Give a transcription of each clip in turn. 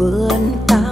vườn ta.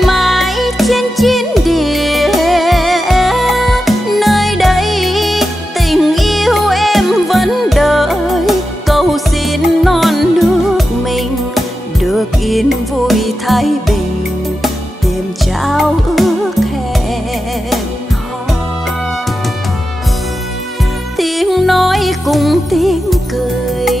cùng tiếng cười,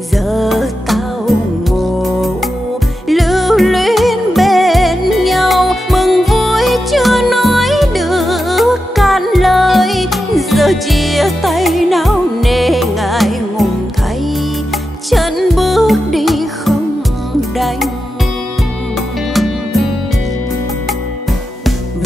giờ tao ngủ. Lưu luyến bên nhau, mừng vui chưa nói được can lời. Giờ chia tay nào nề ngại ngùng thay, chân bước đi không đành.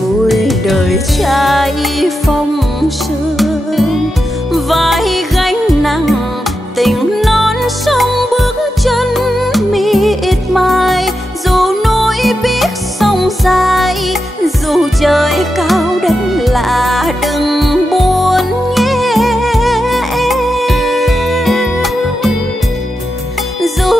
Vui đời trai phong sương.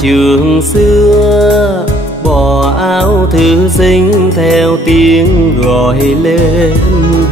Trường xưa bỏ áo thư sinh theo tiếng gọi lên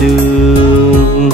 đường.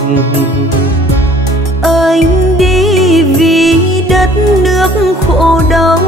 Anh đi vì đất nước khổ đau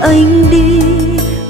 anh đi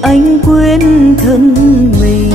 anh quên thân mình.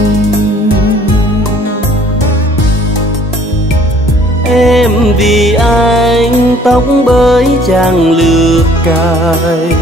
Em vì anh tóc bới chẳng lược cài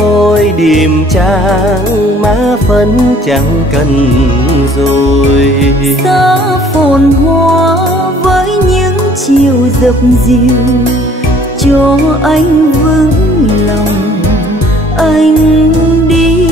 thôi điềm trang má phấn chẳng cần rồi. Xa phồn hoa với những chiều dập dìu cho anh vững lòng anh đi.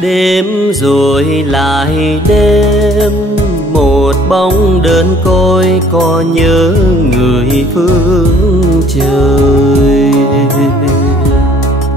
Đêm rồi lại đêm một bóng đơn côi có nhớ người phương trời.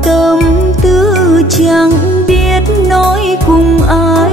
Tâm tư chẳng biết nói cùng ai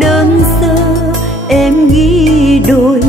đơn sơ em ghi đôi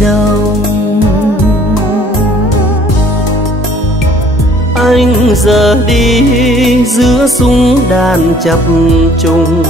dòng. Anh giờ đi giữa súng đàn chập trùng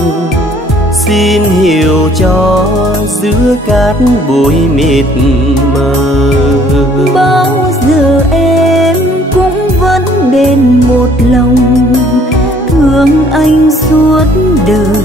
xin hiểu cho giữa cát bụi mịt mờ. Bao giờ em cũng vẫn bên một lòng thương anh suốt đời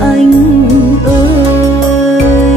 anh ơi.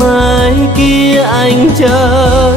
Mai kia anh trở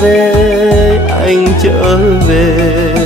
về anh trở về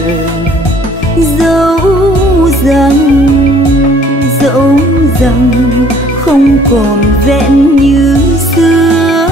không còn vẹn như xưa.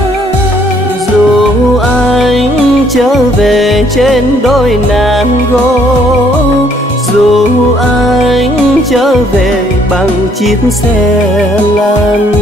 Dù anh trở về trên đôi nàng gỗ, dù anh trở về bằng chiếc xe lăn,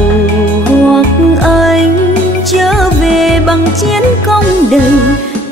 hoặc anh trở về bằng chiến công đầy,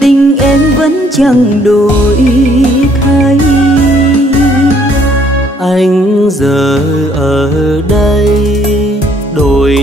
tình em vẫn chẳng đổi thay. Anh giờ ở đây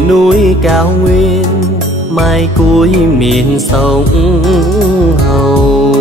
núi cao nguyên mai cuối miền sông hầu.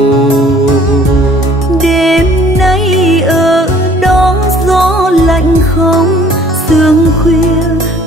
Đêm nay ở đó gió lạnh không sương khuya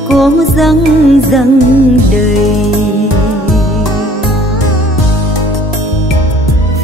có răng răng đầy.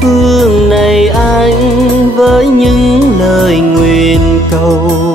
Phương này anh với những lời nguyện cầu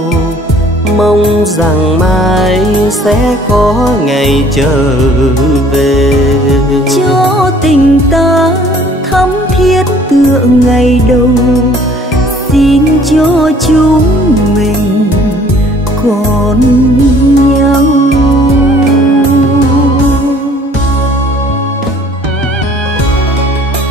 mong rằng mai sẽ có ngày trở về. Cho tình ta thắm thiết tựa ngày đầu. Xin cho chúng mình còn nhau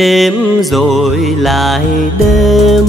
đêm rồi lại đêm.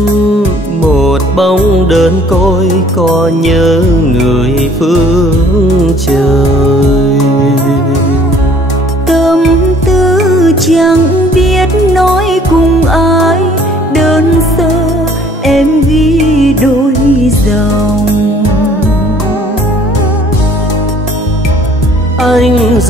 Một bóng đơn côi có nhớ người phương trời. Tâm tư chẳng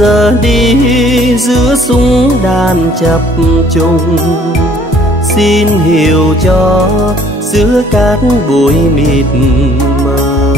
giờ đi giữa súng đàn chập trùng. Xin hiểu cho giữa cát bụi mịt mờ.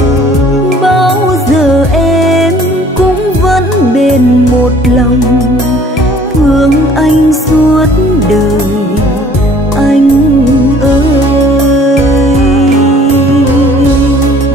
Bao giờ em cũng vẫn bên một lòng. Thương anh suốt đời anh ơi.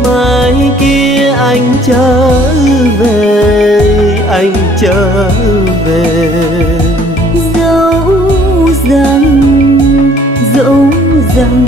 Mai kia anh trở về anh trở về. Dẫu rằng dẫu rằng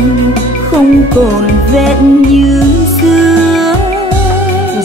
không còn vẹn như xưa.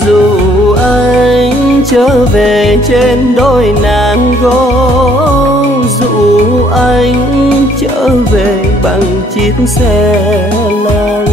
Dù anh trở về trên đôi nàng gỗ dù anh trở về bằng chiếc xe lăn.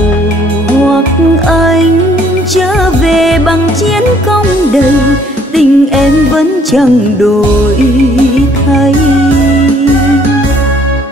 Hoặc anh trở về bằng chiến công đầy chẳng đổi thay.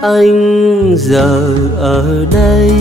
Anh giờ ở đây,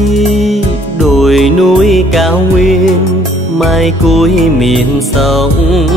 đồi núi cao nguyên, mai cuối miền sông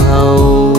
hầu.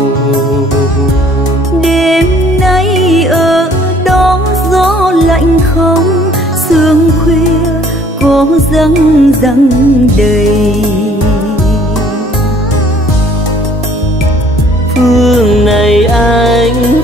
Đêm nay ở đó gió lạnh không, sương khuya có răng răng đầy.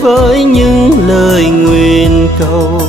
Với những lời nguyện cầu.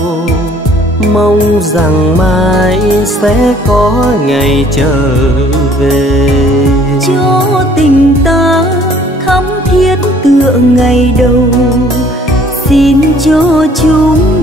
Mong rằng mai sẽ có ngày trở về. Cho tình ta thắm thiết tựa ngày đầu. Xin cho chúng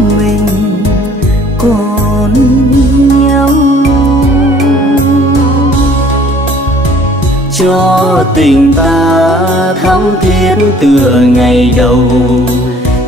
cho tình ta thắm thiết tựa ngày đầu.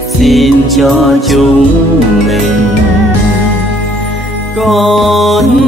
Xin cho chúng mình còn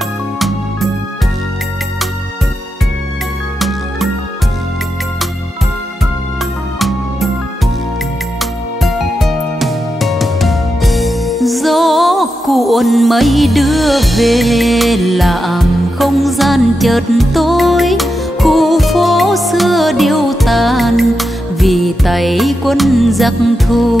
chợt tối khu phố xưa điêu tàn vì tay quân giặc thù.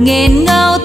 Nghẹn ngào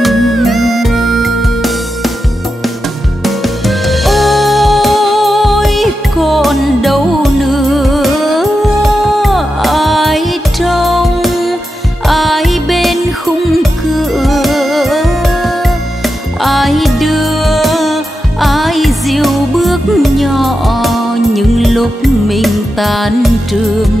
trường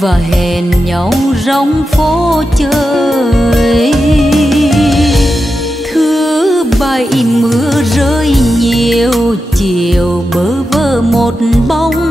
và hẹn nhau rong phố chơi. Thứ bảy mưa rơi nhiều, chiều bơ vơ một bóng.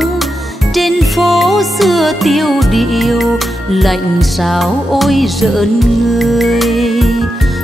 Trên phố xưa tiêu điều, lạnh sao ôi rợn người.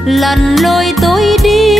Lặn lội tôi đi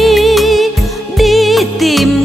đi tìm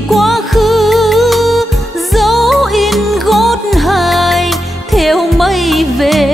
mây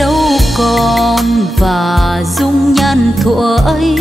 đâu còn và dung nhan thuở ấy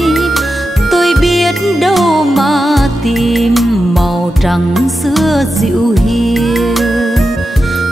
tôi biết đâu mà tìm màu trắng xưa dịu hiền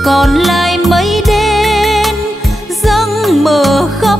còn lại mấy đêm răng mờ khóc.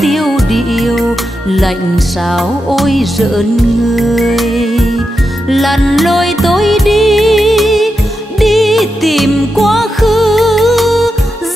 Tiêu điều lạnh sao ôi rợn người. Lặn lôi tôi đi đi tìm quá khứ,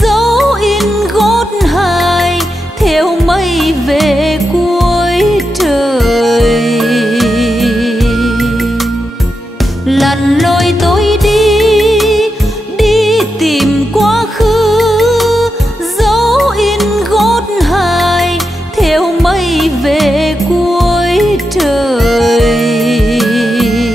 dấu in gót hài theo mây về cuối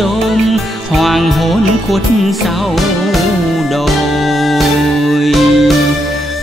thăm sông hoàng hôn khuất sau đồi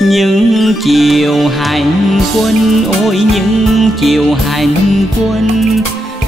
những chiều hành quân, ôi những chiều hành quân,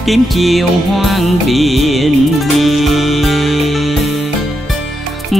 kiếm chiều hoang biển đi.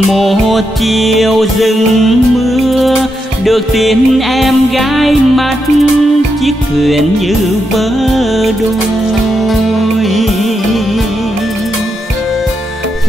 một chiều rừng mưa được tin em gái mắt, chiếc thuyền như vỡ đôi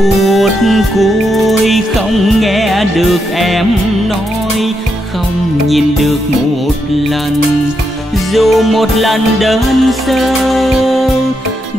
phút cuối không nghe được em nói, không nhìn được một lần. Dù một lần đơn sơ,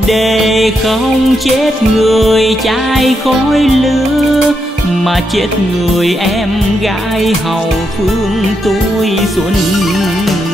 để không chết người trai khói lửa, mà chết người em gái hầu phương tôi xuân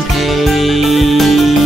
thề.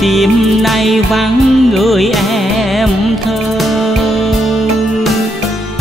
Sim nay vắng người em thơ.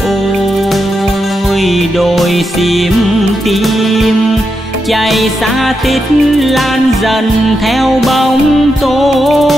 Ôi, đôi sim tim chạy xa tít lan dần theo bóng tôi.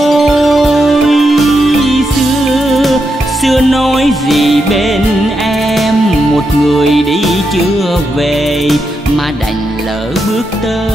Xưa xưa nói gì bên em, một người đi chưa về mà đành lỡ bước tơ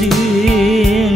duyên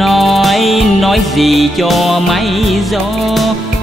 nói nói gì cho mấy gió.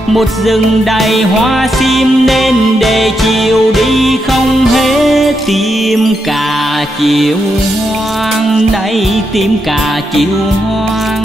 Một rừng đầy hoa sim nên để chiều đi không hết tìm cả chiều hoang. Đây tìm cả chiều hoang,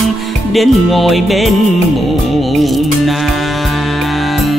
đến ngồi bên mộ nàng.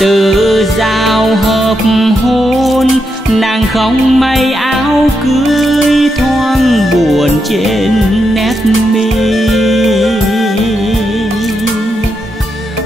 Từ giao hợp hôn, nàng không may áo cưới thoáng buồn trên mi.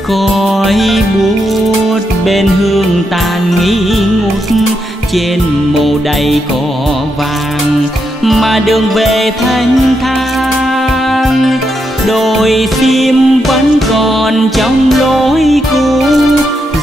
Khói buốt bên hương tàn nghi ngút, trên mồ đầy cỏ vàng mà đường về thanh thang. Đồi sim vẫn còn trong lối cũ,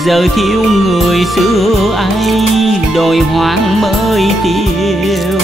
giờ thiếu người xưa ấy đồi hoang mới tiêu.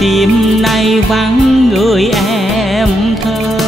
Chim nay vắng người em thơ.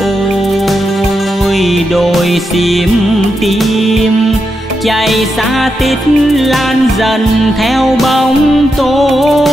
Ôi, đôi xiêm tim chạy xa tít lan dần theo bóng tôi.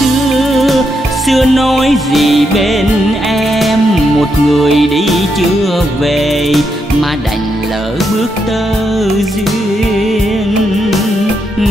Xưa xưa nói gì bên em, một người đi chưa về mà đành lỡ bước tơ duyên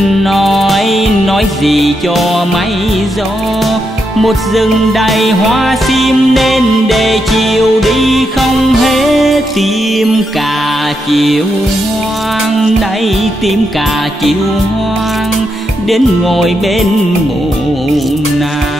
nói nói gì cho mấy gió. Một rừng đầy hoa sim nên để chiều đi không hết tìm cả chiều hoang. Đây tìm cả chiều hoang, đến ngồi bên mộ nàng.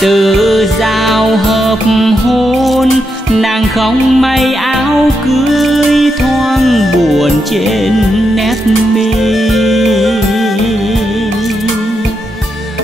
Từ giao hợp hôn, nàng không may áo cưới thoáng buồn trên nét mi.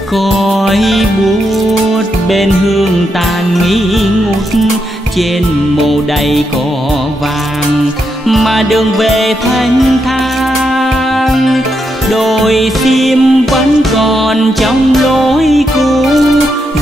Khói buốt bên hương tàn nghi ngút, trên mồ đầy cỏ vàng mà đường về thanh thang. Đồi sim vẫn còn trong lối cũ,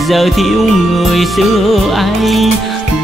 giờ thiếu người xưa ấy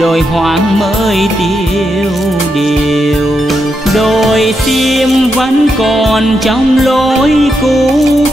đôi hoang mới tiêu điều. Đôi sim vẫn còn trong lối cũ,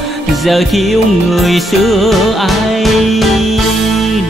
giờ thiếu người xưa ấy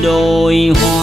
đôi hoang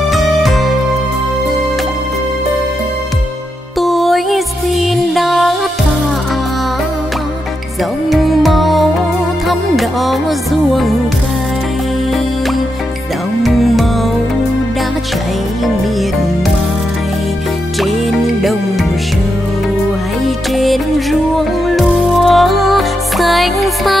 ruộng lúa xanh xanh.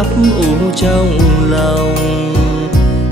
ấp ủ trong lòng.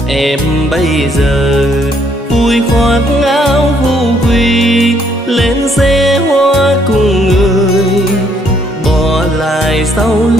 Em bây giờ vui khoác áo vô quy, lên xe hoa cùng người. Bỏ lại sau lưng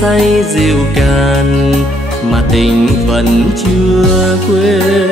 say dịu cạn mà tình vẫn chưa quên.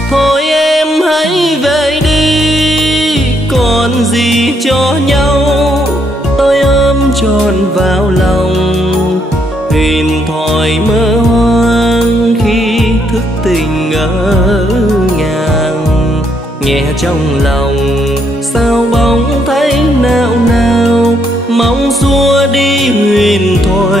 im thôi.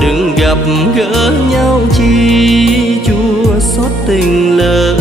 Đừng gặp gỡ nhau chi chua xót tình lỡ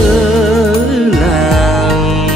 làng.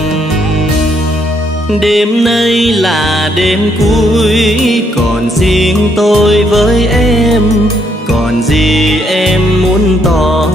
Đêm nay là đêm cuối, còn riêng tôi với em. Còn gì em muốn tỏ,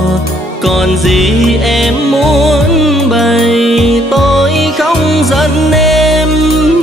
còn gì em muốn bày. Tôi không giận em,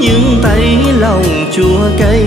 nhưng thấy lòng chua cay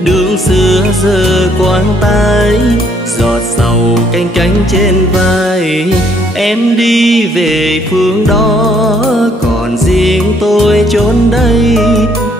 đường xưa giờ quang tay giọt sầu canh cánh trên vai. Em đi về phương đó, còn riêng tôi trốn đây.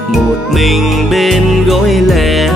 Một mình bên gối lẻ,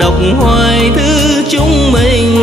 đọc hoài thư chúng mình.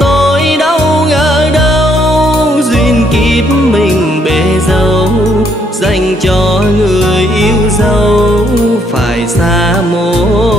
Tôi đâu ngờ đâu duyên kiếp mình bề dâu. Dành cho người yêu dấu phải xa mối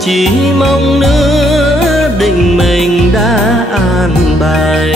chỉ mong nữa định mình đã an bài.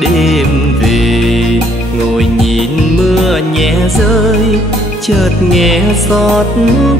Đêm về, ngồi nhìn mưa nhẹ rơi, chợt nghe xót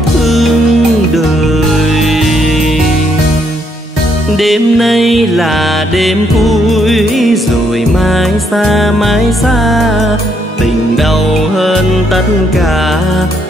thương đời. Đêm nay là đêm cuối, rồi mai xa mai xa, tình đau hơn tất cả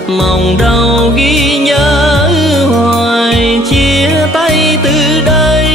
mong đau ghi nhớ hoài, chia tay từ đây.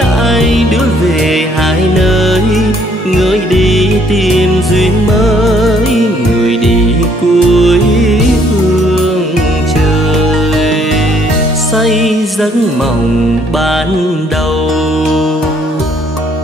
Hai đứa về hai nơi, người đi tìm duyên mới, người đi cuối phương trời. Say giấc mộng ban đầu,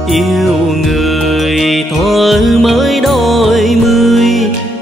yêu người thôi mới đôi mươi.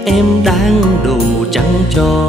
Em đang đủ trắng tròn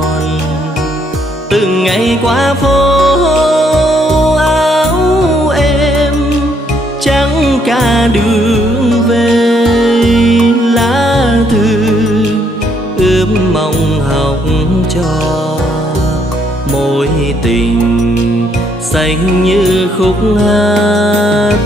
xanh như khúc hát.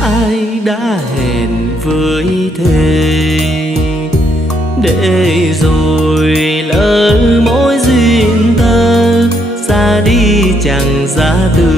Ai đã hẹn với thề để rồi lỡ mối duyên thơ xa đi chẳng ra từ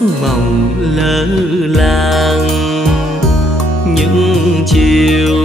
mộng lơ làng. Những chiều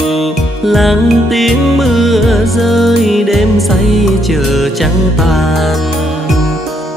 lắng tiếng mưa rơi, đêm say chờ trắng tàn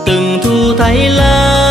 từng thu thấy lá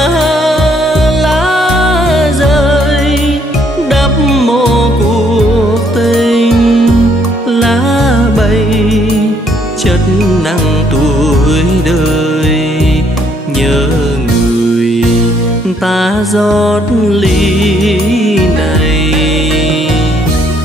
ta rót ly này.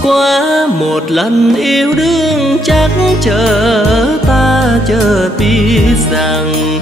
Qua một lần yêu đương chắc chờ ta chờ biết rằng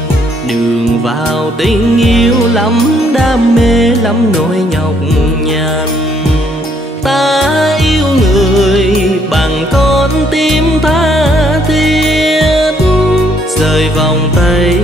đường vào tình yêu lắm đam mê lắm nỗi nhọc nhằn. Ta yêu người bằng con tim tha thiết, rời vòng tay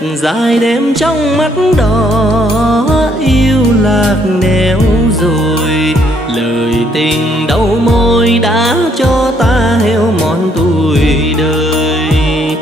thật dài đêm trong mắt đỏ yêu lạc nẻo rồi. Lời tình đau môi đã cho ta heo mòn tuổi đời.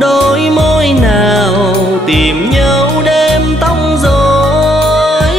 Đôi môi nào tìm nhau đêm tông rối.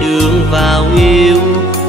Đường vào yêu,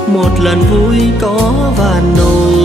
một lần vui có và nỗi.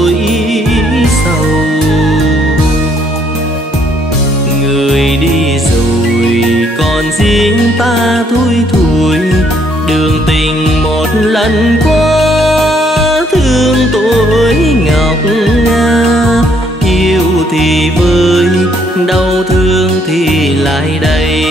Người đi rồi, còn riêng ta thui thủi đường tình một lần qua thương tôi ngọc nga. Yêu thì vơi, đau thương thì lại đây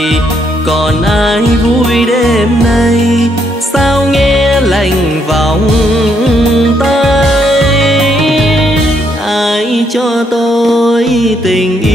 còn ai vui đêm nay, sao nghe lạnh vòng tay ai cho tôi tình yêu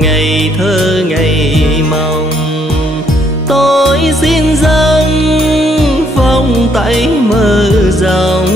ngày thơ ngày mong tôi xin dâng phong tay mơ rộng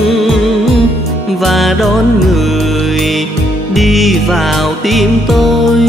và đón người đi vào tim tôi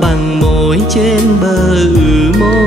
bằng môi trên bờ môi.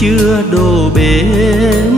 Chưa đổ bến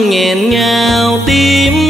làm nghẹn ngào tim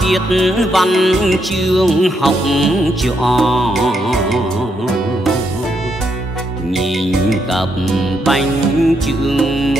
tiết văn chương học trò. Nhìn cặp bánh trưng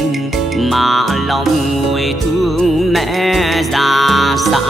mà lòng người thương mẹ già xa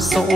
xôi.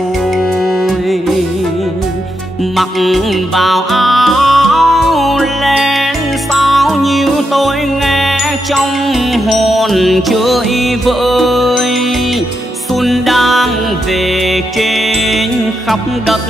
Mặc vào áo len sao nhiêu tôi nghe trong hồn chơi vơi về trên khóc đất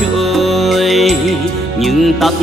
trời. Nhưng tất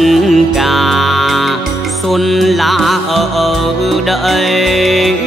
cả xuân là ở đây.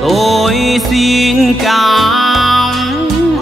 Tôi xin cảm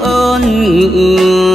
ơn người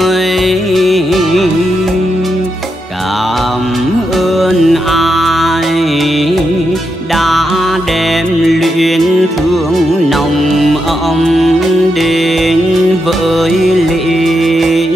đến với lễ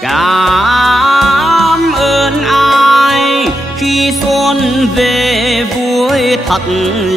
cảm ơn ai khi xuân về vui thật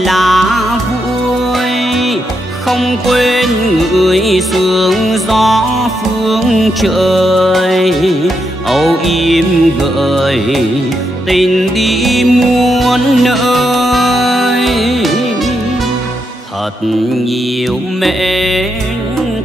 là vui. Không quên người sương gió phương trời. Âu im gợi tình đi muôn nơi. Thật nhiều mến.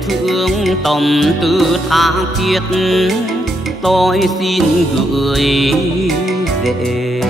Thương tòng tư tha thiết, tôi xin gửi về.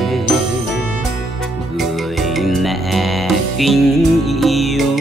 Gửi mẹ kính yêu,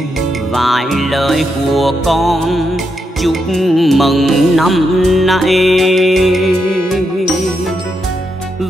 vài lời của con chúc mừng năm nay.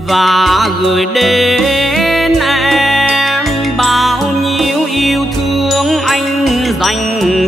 Và gửi đến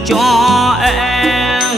cho em.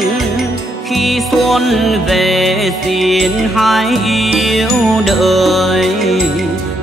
Khi xuân về xin hãy yêu đời.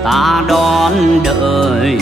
Ta đón đợi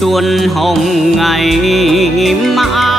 xuân hồng ngày mai.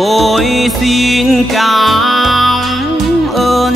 Tôi xin cảm ơn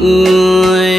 người.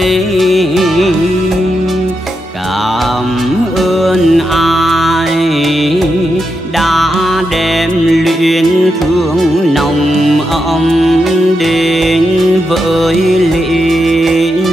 Cảm ơn ai đã đem luyện thương nồng ấm đến với linh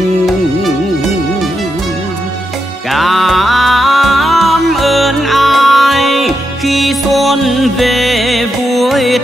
cảm ơn ai khi xuân về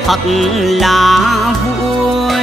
thật là vui.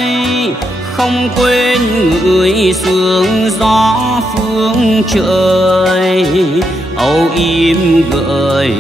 Không quên người sương gió phương trời, âu yếm gợi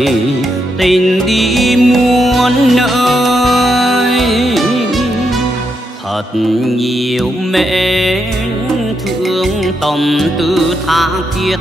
tình đi muôn nơi. Thật nhiều mến thương tâm tư tha thiết,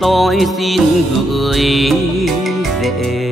tôi xin gửi về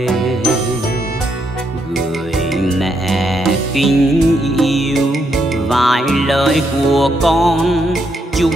tình kính yêu. Vài lời của con chúc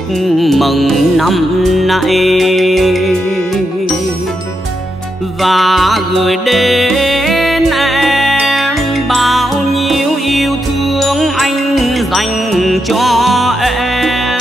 mừng năm nay. Và gửi đến em bao nhiêu yêu thương anh dành cho em.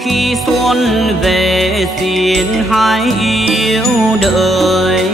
Khi xuân về xin hãy yêu đời,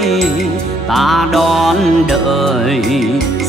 ta đón đợi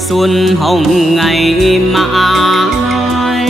xuân hồng ngày mai.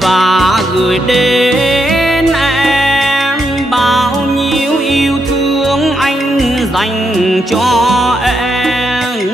Và gửi đến em bao nhiêu yêu thương anh dành cho em.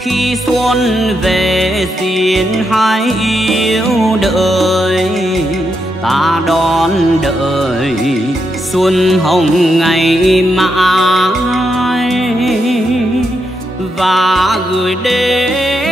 Khi xuân về xin hãy yêu đời, ta đón đợi xuân hồng ngày mai và gửi đến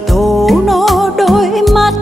lừa nó đôi mắt.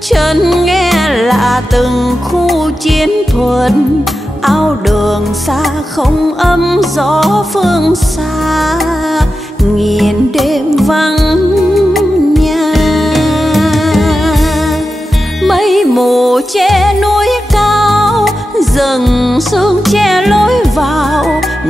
Chân nghe là từng khu chiến thuần áo đường xa không âm gió phương xa. Nghìn đêm vắng nhà. Mây mù che núi cao rừng sương che lối vào.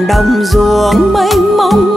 Đồng ruộng mênh mông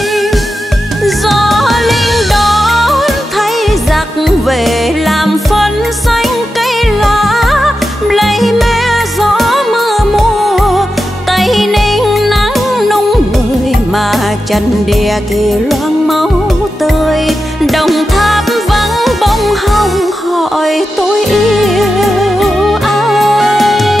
thì loang máu tươi. Đồng tháp vắng bông hồng, hỏi tôi yêu ai?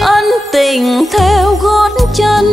Ân tình theo gót chân,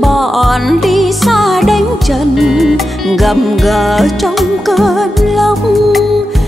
bọn đi xa đánh trần. Gầm gờ trong cơn lốc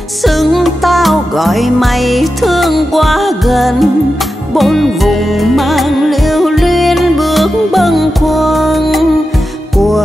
xưng tao gọi mày thương quá gần. Bốn vùng mang lưu luyến bước bâng khuâng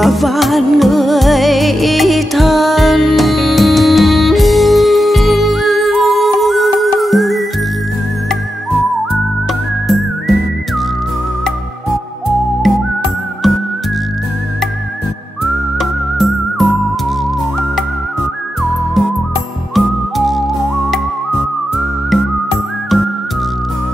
của vạn người thân.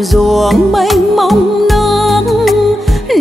Đồng ruộng mênh mông nước.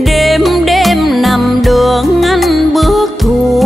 Đêm đêm nằm đường ăn bước thù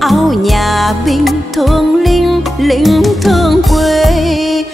áo nhà binh thương linh linh thương quê.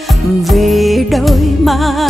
Vì đời mà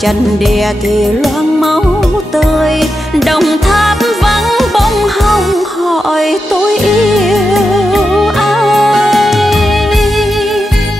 chân đìa thì loang máu tươi. Đồng tháp vắng bông hồng hỏi tôi yêu ai?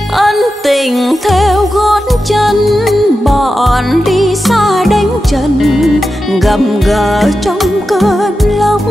Ân tình theo gót chân, bọn đi xa đánh trần. Gầm gờ trong cơn lốc,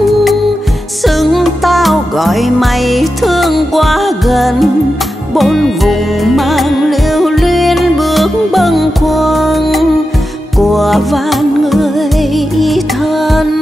xưng tao gọi mày thương quá gần. Bốn vạn người thân.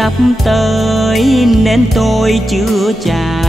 Sắp tới nên tôi chưa trả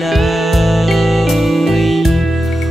lời.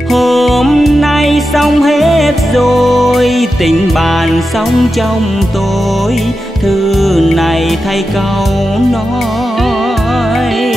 Hôm nay xong hết rồi, tình bạn xong trong tôi. Thư này thay câu nói.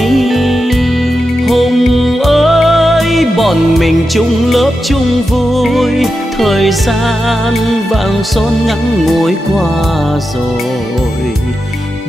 Hùng ơi, bọn mình chung lớp chung vui. Thời gian vàng son ngắn ngủi qua rồi.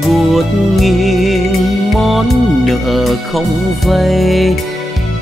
Buốt nghiêng, món nợ không vay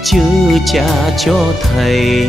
Chứ cha cho thầy.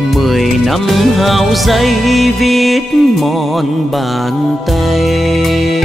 Mười năm hao giấy viết mòn bàn tay.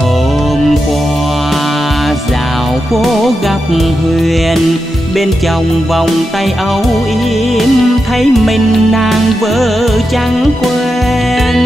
Hôm qua dạo phố gặp Huyền Bên chồng vòng tay âu yếm, Thấy mình nàng vợ chẳng quen.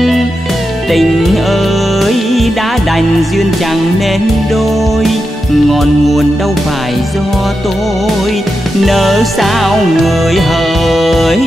Tình ơi, đã đành duyên chẳng nên đôi, Ngọn nguồn đâu phải do tôi. Nỡ sao người hỡi,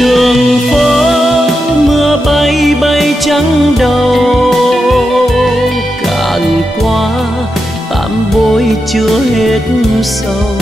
đường phố mưa bay bay trắng đầu. Cạn qua chưa hết sâu.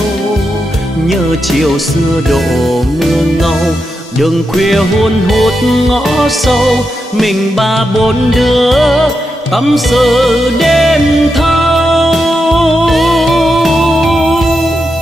Nhớ chiều xưa đổ mưa ngâu, đường khuya hôn hút ngõ sâu. Mình ba bốn đứa tâm sự đêm thâu.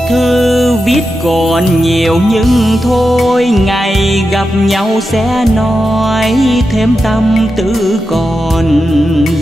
Thư viết còn nhiều nhưng thôi, ngày gặp nhau sẽ nói thêm tâm tư còn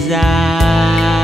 dài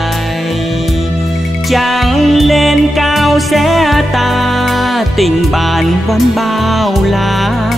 chẳng lên cao sẽ ta, tình bạn vẫn bao la,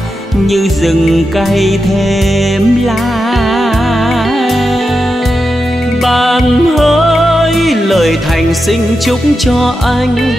như rừng cây thêm lá. Bạn hỡi lời thành sinh chúc cho anh,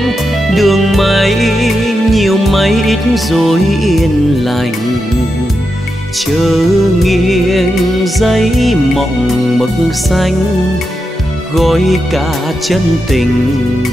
đường mây nhiều mây ít rồi yên lành. Chờ nghiêng giấy mộng mực xanh gói cả chân tình.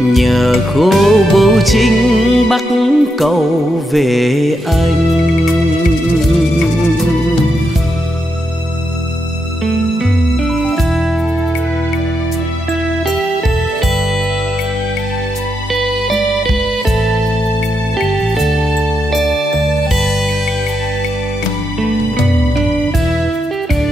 Nhờ khô bố chính bắt cầu về anh.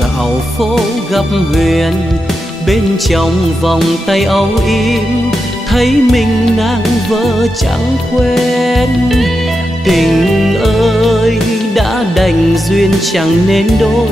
Dạo phố gặp huyền. Bên trong vòng tay âu yếm, thấy mình nàng vợ chẳng quên. Tình ơi, đã đành duyên chẳng nên đôi.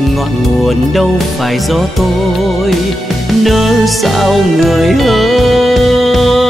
Ngọn nguồn đâu phải do tôi, nỡ sao người ơi?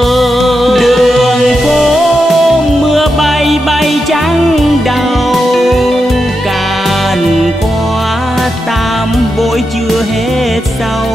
Hết sau.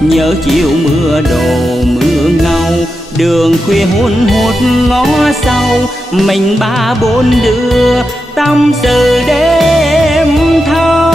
Nhớ chiều mưa đồ mưa ngâu, đường khuya hôn hút ngó sau. Mình ba bốn đứa tâm sự đêm thâu.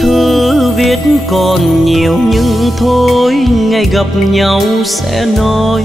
Thư viết còn nhiều nhưng thôi, ngày gặp nhau sẽ nói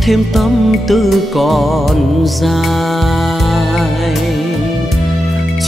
thêm tâm tư còn dài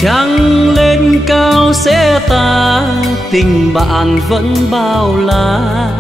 trăng lên cao sẽ ta, tình bạn vẫn bao la,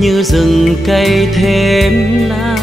như rừng cây thêm lá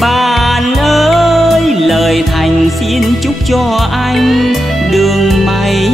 bạn ơi, lời thành xin chúc cho anh, đường mây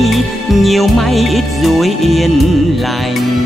nhiều mây ít ruồi yên lành.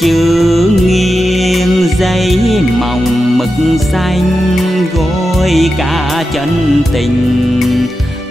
Chữ nghiêng dây mỏng mực xanh gối cả chân tình.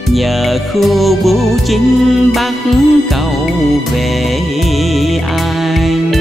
Nhờ khu bưu chính bắc cầu về anh.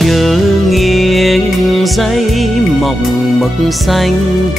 Chờ nghiêng dây mộng mực xanh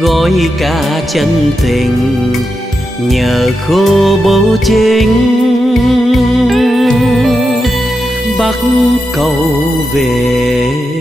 gói cả chân tình. Nhờ khô bố chính bắc cầu về.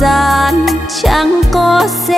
gian chẳng có dễ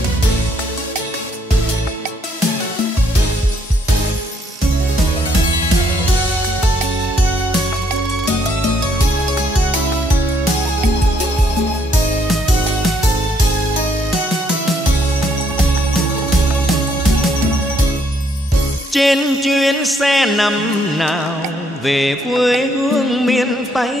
xe năm nào về quê hương miền Tây.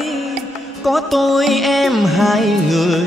Có tôi, em hai người,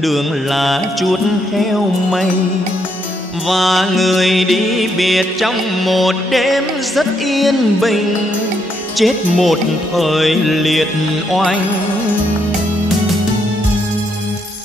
đường là chuột heo mây. Và người đi biệt trong một đêm rất yên bình, chết một thời liệt oanh.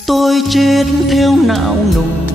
Tôi chết theo não nùng,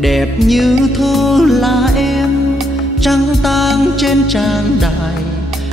đẹp như thơ là em tang trên trang đài,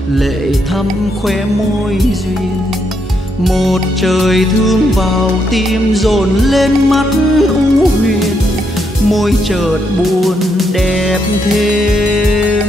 lệ thăm khoe môi duyên. Một trời thương vào tim dồn lên mắt u huyền, môi chợt buồn đẹp thêm.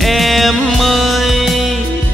Em ơi,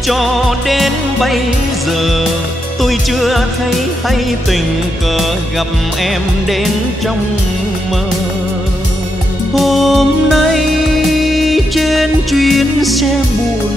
cho đến bây giờ tôi chưa thấy hay tình cờ gặp em đến trong mơ hôm nay trên chuyến xe buồn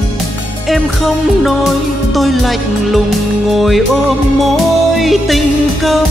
em không nói tôi lạnh lùng ngồi ôm mối tình câm.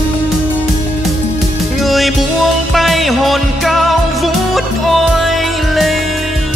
Người buông tay hồn cao vút ôi linh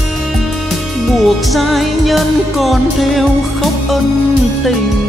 buộc giai nhân còn theo khóc ân tình.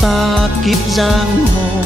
Ta kiếp giang hồ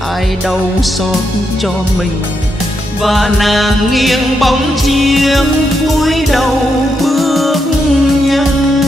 ai đau xót cho mình và nàng nghiêng bóng chiếc cúi đầu bước nhanh.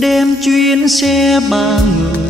Đêm chuyến xe ba người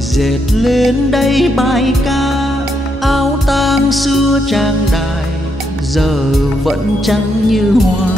dệt lên đây bài ca, áo tang xưa trang đài giờ vẫn trắng như hoa.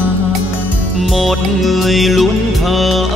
Một người luôn thờ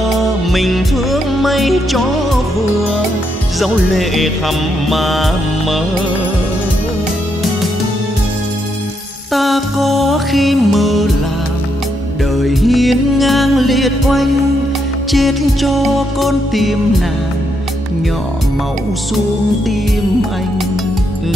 mình thương mây chó vừa dấu lệ thầm mà mơ. Khi mơ làm, đời hiên ngang liệt oanh, chết cho con tim nàng, nhỏ máu xuống tim anh.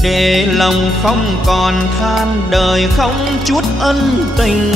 Để lòng không còn than, đời không chút ân tình,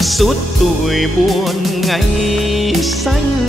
suốt tuổi buồn ngày xanh.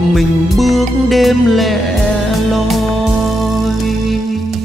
Mình bước đêm lẻ loi.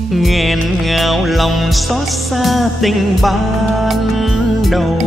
Nghẹn ngào lòng xót xa tình ban đầu,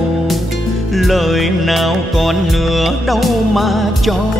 lời nào còn nữa đâu mà cho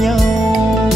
nhau.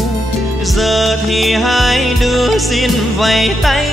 Giờ thì hai đứa xin vầy tay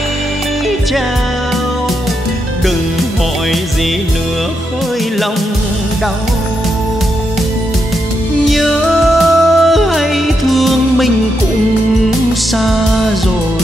chào, đừng hỏi gì nữa, khơi lòng đau. Xa rồi,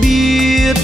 biết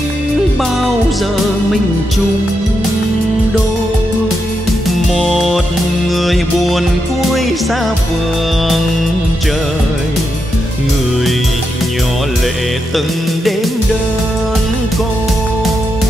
bao giờ mình chung đôi. Một người buồn cuối xa phương trời, người nhỏ lệ từng đêm đơn côi.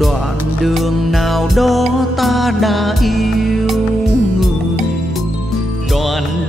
Đoạn đường nào đó ta đã yêu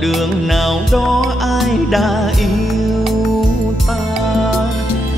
đường nào đó ai đã yêu ta?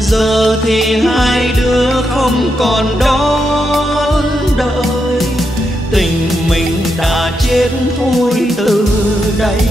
Giờ thì hai đứa không còn đón đợi. Tình mình đã chết thôi từ đây.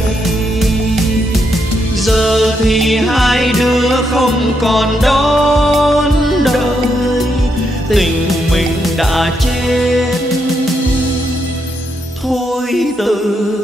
Giờ thì hai đứa không còn đón đợi. Tình mình đã chết thôi từ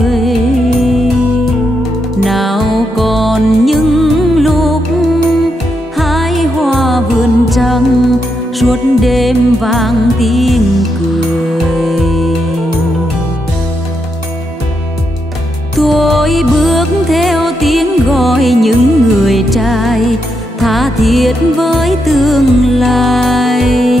những người trai tha thiết với tương lai.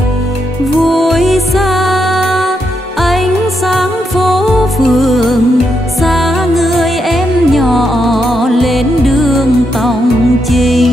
Vui xa, ánh sáng phố phường, xa người em nhỏ lên đường tòng trình.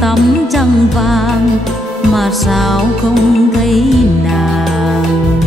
Tắm trăng vàng, mà sao không thấy nàng?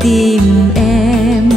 Tìm em,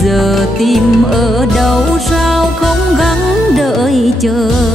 giờ tìm ở đâu? Sao không gắng đợi chờ?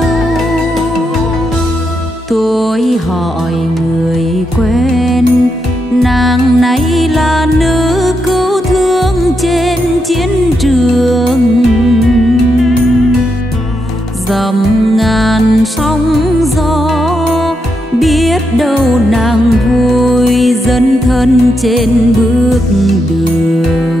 Ngàn sóng gió, biết đâu nàng vui dân thân trên bước đường.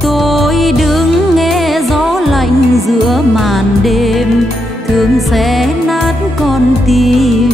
Tôi đứng nghe gió lạnh giữa màn đêm, thương xé nát con tim.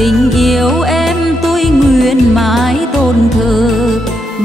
Tình yêu em tôi nguyện mãi tôn thờ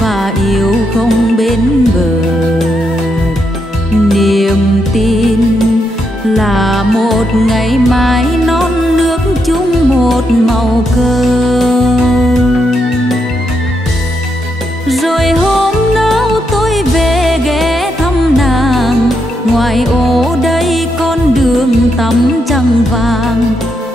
và yêu không bên bờ niềm tin là một ngày mai non nước chung một màu cơ.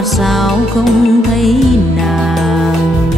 Mà sao không thấy nàng?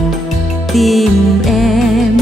Tìm em,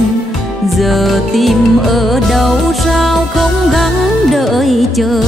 giờ tìm ở đâu? Sao không gắng đợi chờ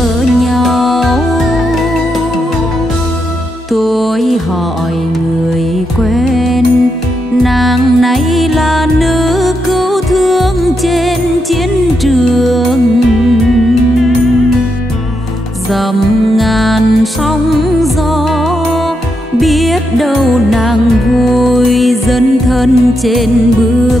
đơn thân trên bước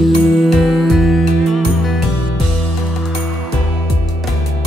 đường.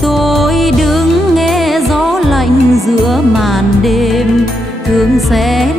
Tôi đứng nghe gió lạnh giữa màn đêm, thương xé